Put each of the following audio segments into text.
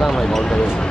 何枚も置い。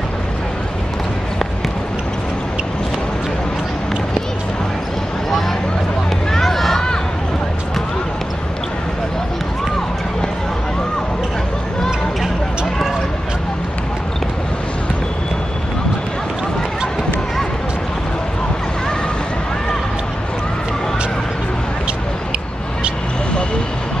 나도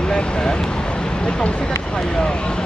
你洞悉一切啊！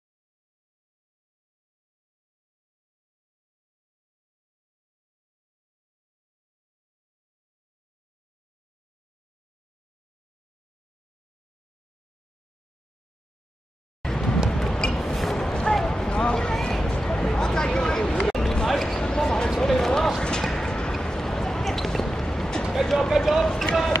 Pede, pede, cuidado!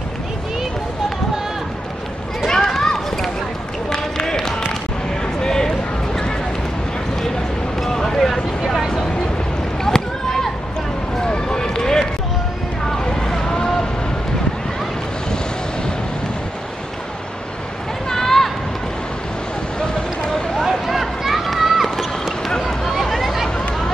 Entendi,